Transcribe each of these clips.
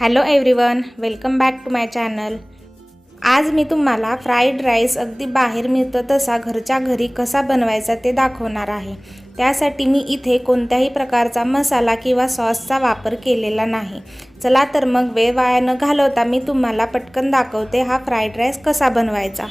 Hello everyone welcome back to my channel आज मी तुम्हाला फ्राईड राईस अगदी बाहेर मिळतो तसा घरच्या घरी कसा बनवायचा ते दाखवणार आहे. त्यासाठी मी इथे कोणत्याही प्रकारचा मसाला किंवा सॉसचा वापर केलेला नाही. चला तर मग वेळ वाया न घालवता मी तुम्हाला पटकन दाखवते हा फ्राईड राईस कसा बनवायचा.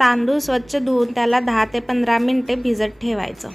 तांदूळ स्वच्छ धुवून त्याला दहा ते पंधरा मिनटे भिजत ठेवायचं.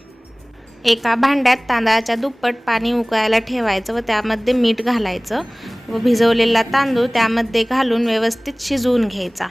एका भांड्यात तांदळाच्या दुप्पट पाणी उकळायला ठेवायचं व त्यामध्ये मीठ घालायचं व भिजवलेला तांदूळ त्यामध्ये घालून व्यवस्थित शिजवून घ्यायचा.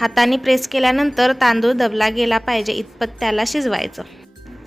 हाताने प्रेस केल्यानंतर तांदूळ दबला गेला पाहिजे इतपत त्याला शिजवायचं.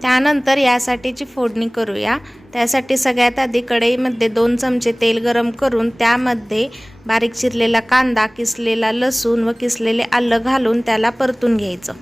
त्यानंतर यासाठीची फोडणी करूया. त्यासाठी सगळ्यात आधी कढईमध्ये दोन चमचे तेल गरम करून त्यामध्ये बारीक चिरलेला कांदा किसलेला लसूण व किसलेले आलं घालून त्याला परतून घ्यायचं.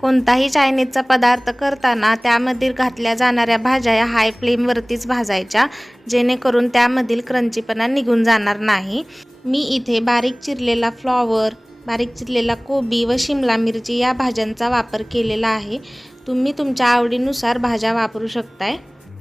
कोणताही चायनीजचा पदार्थ करताना त्यामधील घातल्या जाणाऱ्या भाज्या या हाय फ्लेमवरतीच भाजायच्या जेणेकरून त्यामधील क्रंचीपणा निघून जाणार नाही. मी इथे बारीक चिरलेला फ्लॉवर बारीक चिरलेला कोबी व शिमला मिरची या भाज्यांचा वापर केलेला आहे. तुम्ही तुमच्या आवडीनुसार भाज्या वापरू शकताय.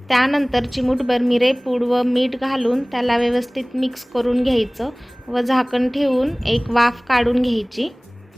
त्यानंतर चिमूटभर मिरेपूड व मीठ घालून त्याला व्यवस्थित मिक्स करून घ्यायचं व झाकण ठेवून एक वाफ काढून घ्यायची.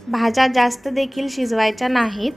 भाज्या जास्त देखील शिजवायच्या नाहीत.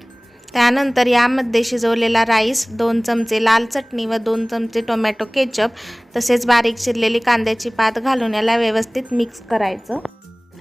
त्यानंतर यामध्ये शिजवलेला राईस दोन चमचे लाल चटणी व दोन चमचे टोमॅटो केचप तसेच बारीक चिरलेली कांद्याची पात घालून याला व्यवस्थित मिक्स करायचं.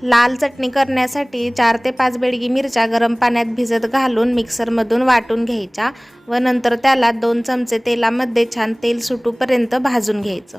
लाल चटणी करण्यासाठी चार ते पाच बेडगी मिरच्या गरम पाण्यात भिजत घालून मिक्सरमधून वाटून घ्यायच्या व नंतर त्याला दोन चमचे तेलामध्ये छान तेल सुटूपर्यंत भाजून घ्यायचं.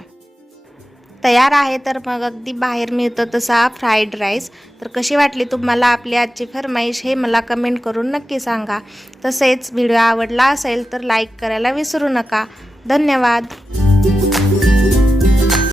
तयार आहे तर मग अगदी बाहेर मिळतं तसा फ्राईड राईस तर कशी वाटली तुम्हाला आपली आजची फरमाईश हे मला कमेंट करून नक्की सांगा. तसेच व्हिडिओ आवडला असेल तर लाईक करायला विसरू नका. धन्यवाद.